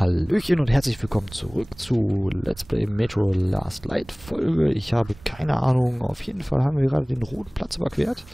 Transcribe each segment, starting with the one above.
Hallöchen und herzlich willkommen zurück zu Let's Play Metro Last Light Folge. Ich habe keine Ahnung, auf jeden Fall haben wir gerade den roten Platz überquert.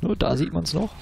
Nur da sieht man es noch.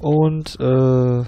Und äh,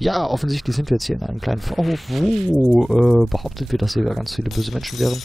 ja, offensichtlich sind wir jetzt hier in einem kleinen Vorhof, wo äh, behauptet wird, dass hier ganz viele böse Menschen wären.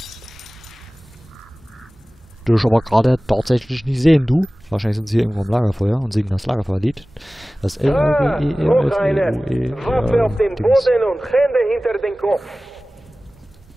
Du ich aber gerade tatsächlich nicht sehen, du. Wahrscheinlich sind sie hier irgendwo am Lagerfeuer und singen das Lagerfeuerlied. Das l Ah, r e e noch f einer. e u e Waffe auf den. Boden und Hände hinter den Kopf.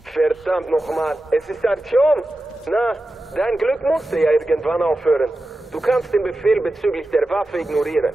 Verdammt nochmal, es ist Aktion. Na, dein Glück musste ja irgendwann aufhören. Du kannst den Befehl bezüglich der Waffe ignorieren.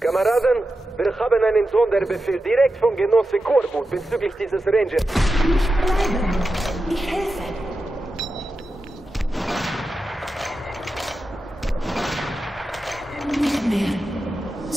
Kameraden, wir haben einen Sonderbefehl direkt vom Genosse Korbut bezüglich dieses Rangers. Ich helfe. Nicht mehr.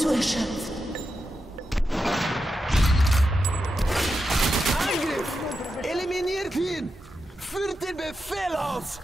Zu erschöpft. Angriff! Eliminiert ihn! Führt den Befehl aus!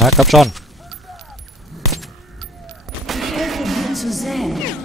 Na, komm schon. Ich helfe dir zu säen.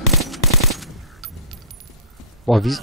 Boah, wie...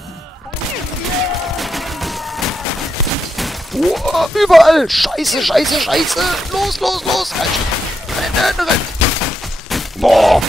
Oh, überall! Scheiße, scheiße, scheiße! Los, los, los! Renn, renn, renn, renn! Boah!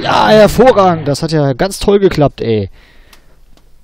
Ja, hervorragend! Das hat ja ganz toll geklappt, ey.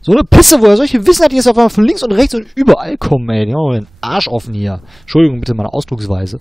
So eine Pisse, woher solche wissen, hat die jetzt auf einmal von links und rechts und überall kommen, ey. Die haben den Arsch offen hier. Entschuldigung bitte meine Ausdrucksweise.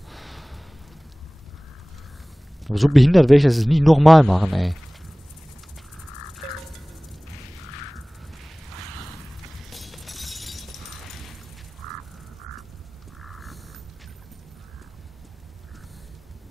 Aber so behindert werde ich das jetzt nicht nochmal machen, ey.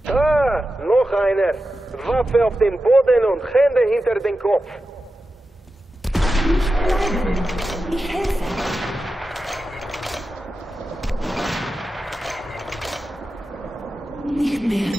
Ah, noch einer. Waffe auf den Boden und Hände hinter den Kopf. Ich helfe. Nicht mehr.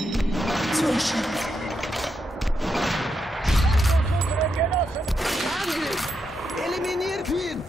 Zu erschöpft. Angriff! Eliminiert ihn!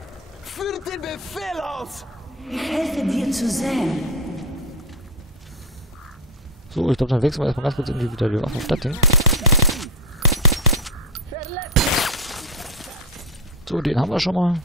Führt den Befehl aus! Ich helfe dir zu säen. So, ich glaube, dann wechseln wir erstmal ganz kurz in die, wieder die Waffe auf das Ding. So, den haben wir schon mal.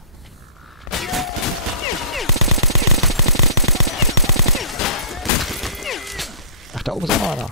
Ach, da oben ist auch noch einer.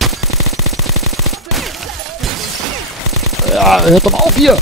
Ja, hört doch mal auf hier!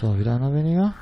So, wieder einer weniger.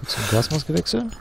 Kurz den Gasmaske wechseln.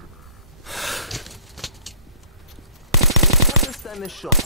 Das ist deine Chance.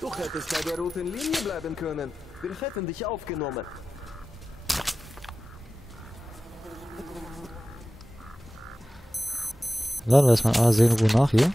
Du hättest bei der roten Linie bleiben können. Wir hätten dich aufgenommen. Laden wir erstmal alle sehen, Ruhe nach hier.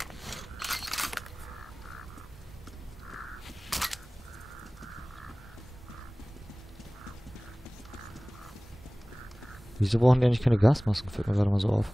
Wieso brauchen die eigentlich keine Gasmasken? Fällt mir gerade mal so auf.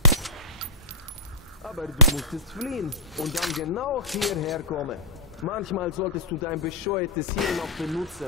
Aber du musstest fliehen und dann genau hierher kommen. Manchmal solltest du dein bescheuertes Hirn auch benutzen.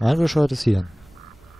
Mein bescheuertes Hirn.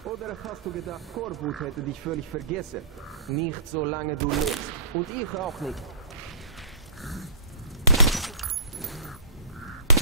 Oder hast du gedacht, Korbut hätte dich völlig vergessen? Nicht solange du lebst. Und ich auch nicht.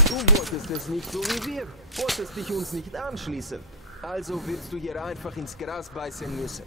Du wolltest es nicht so wie wir. Wolltest dich uns nicht anschließen. Also wirst du hier einfach ins Gras beißen müssen.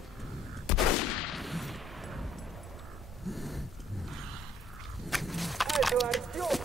Also Aktion.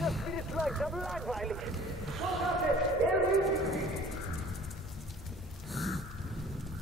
Das wird langsam langweilig.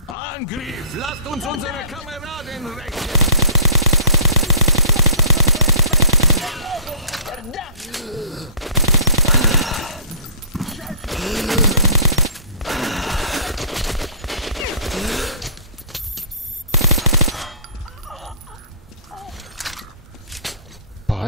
Angriff! Lasst uns unsere Kameraden rächen!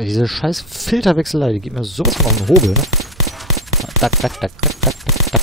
Diese scheiß Filterwechselei, die geht mir sowas von auf den Hobel, ne? Dack, dack, dack, dack, dack, dack.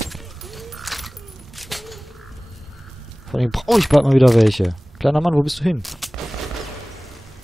Vor allem brauche ich bald mal wieder welche. Kleiner Mann, wo bist du hin?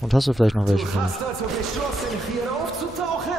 Und hast du vielleicht noch welche von mir? Hast also beschlossen, hier aufzutauchen?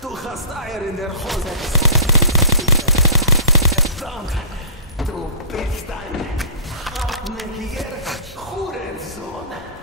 Du hast Eier in der Hose. Verdammt, du bist ein hartnäckiger Hurensohn.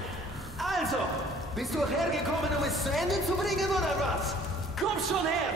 Bist du hergekommen, um es zu Ende zu bringen, oder was? Komm schon her!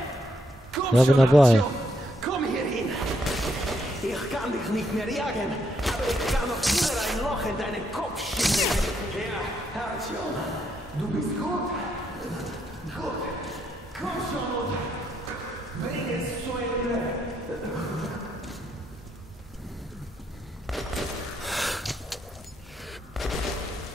Komm Ja, schon, bin dabei. Komm hier hin. Ich kann dich nicht mehr jagen, aber ich kann noch immer ein Loch in deinen Kopf schieben. Ja, Artyom, du bist gut. Gut. Komm schon und bring es zu Ende.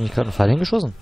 Ich nicht gerade einen Pfeil hingeschossen?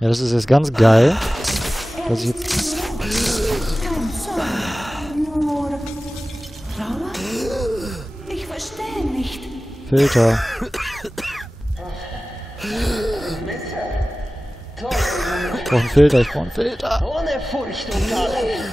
Ja, das ist jetzt ganz geil. Dass ich jetzt? Ich verstehe nicht. Filter. Ich brauche einen Filter, ich brauche einen Filter. Ohne Furcht und Tadel.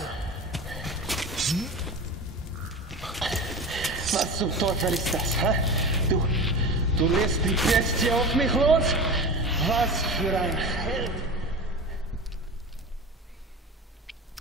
Was zum Teufel ist das, hä? Du, du lässt die Bestie auf mich los? Was für ein Held.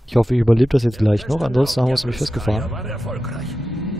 Ich hoffe, ich überlebe das jetzt gleich noch, ansonsten haben wir uns nämlich festgefahren. War erfolgreich.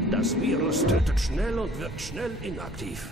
Das Virus tötet schnell und wird schnell inaktiv.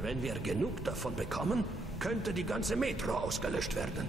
Wenn wir genug davon bekommen, könnte die ganze Metro ausgelöscht werden.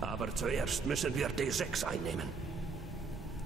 Aber zuerst müssen wir D6 einnehmen.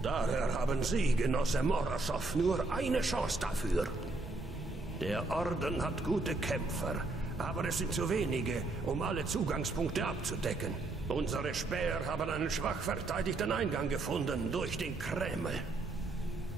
Daher haben Sie, Genosse Moroschow, nur eine Chance dafür. Der Orden hat gute Kämpfer, aber es sind zu wenige, um alle Zugangspunkte abzudecken. Unsere Späher haben einen schwach verteidigten Eingang gefunden durch den Kreml.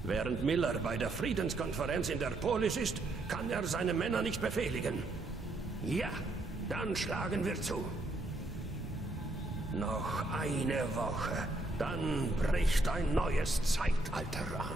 Während Miller bei der Friedenskonferenz in der Polis ist, kann er seine Männer nicht befehligen. Ja, dann schlagen wir zu. Noch eine Woche, dann bricht ein neues Zeitalter an.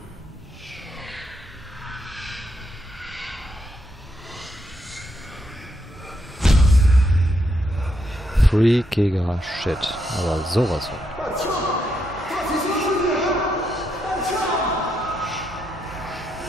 Freakiger Shit. Aber sowas von.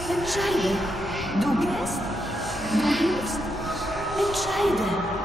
Entscheide. Du gehst. Du hilfst. Entscheide.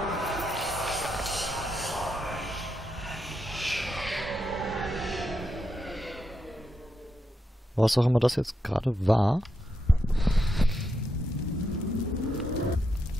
Was auch immer das jetzt gerade war.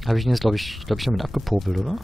Habe ich ihn jetzt, glaube ich, glaube ich, damit abgepopelt, oder?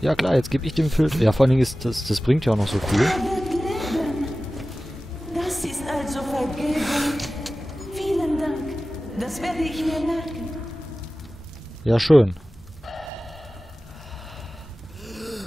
Ja klar, jetzt gebe ich dem Filter. Ja, vor allen Dingen ist das, das bringt ja auch noch so viel. Das ist also Vergebung. Vielen Dank. Das werde ich mir merken. Ja, schön.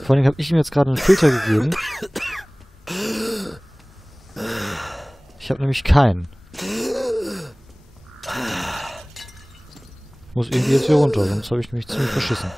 Vor allem habe ich ihm jetzt gerade einen Filter gegeben. Ich habe nämlich keinen. Muss irgendwie jetzt hier runter, sonst habe ich mich ziemlich verschissen.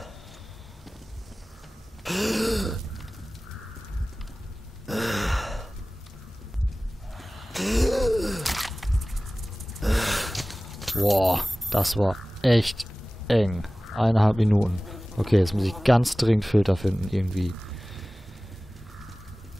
Boah, das war echt eng. Eineinhalb Minuten. Okay, jetzt muss ich ganz dringend Filter finden, irgendwie.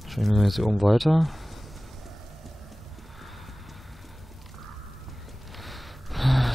Schauen wir jetzt hier oben weiter.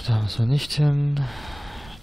Da müssen wir nicht hin.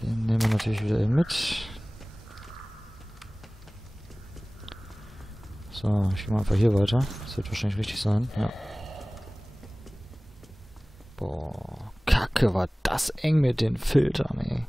Den nehmen wir natürlich wieder eben mit. So, ich gehe mal einfach hier weiter. Das wird wahrscheinlich richtig sein. Ja. Boah, Kacke, war das eng mit den Filtern, ey.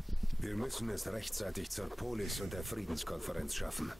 Wir müssen es rechtzeitig zur Polis und der Friedenskonferenz schaffen.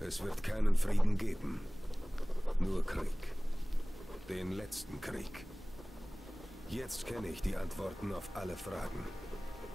Es wird keinen Frieden geben. Nur Krieg. Den letzten Krieg. Jetzt kenne ich die Antworten auf alle Fragen.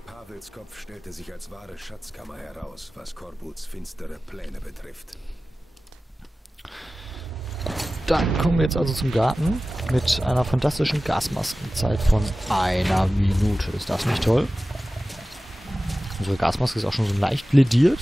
Pavels Kopf stellte sich als wahre Schatzkammer heraus, was Korbuts finstere Pläne betrifft. Dann kommen wir jetzt also zum Garten mit einer fantastischen Gasmaskenzeit von einer Minute. Ist das nicht toll? Unsere Gasmaske ist auch schon so leicht lediert.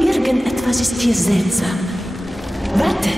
Irgendetwas ist hier seltsam. Warte!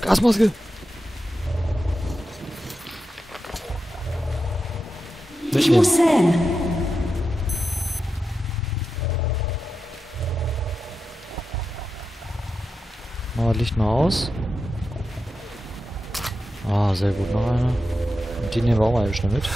Gasmaske! Ich muss sehen. Machen wir Licht mal aus. Ah, sehr gut. Noch eine. Und die nehmen wir auch mal schnell mit.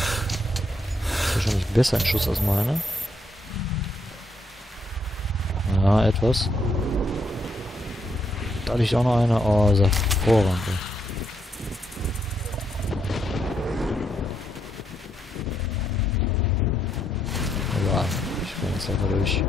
Wahrscheinlich besser ein Schuss als meine. Ja, etwas. Da liegt auch noch eine. Oh, ist hervorragend. Ja, ich bin jetzt einfach durch.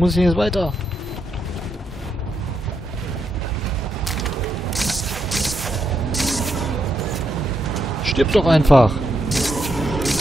Muss ich denn jetzt weiter? Stirb doch einfach.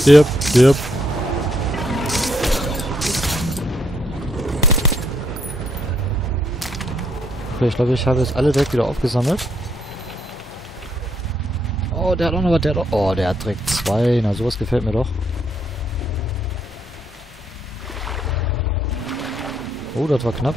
Stirb, stirb. Okay, ich glaube, ich habe jetzt alle direkt wieder aufgesammelt. Oh, der hat auch noch was. Der hat oh, der hat direkt zwei. Na, sowas gefällt mir doch. Oh, das war knapp.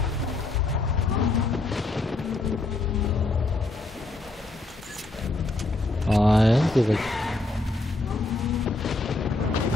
Nein, geh weg.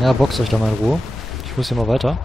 Ja, boxt euch da mal in Ruhe. Ich muss hier mal weiter.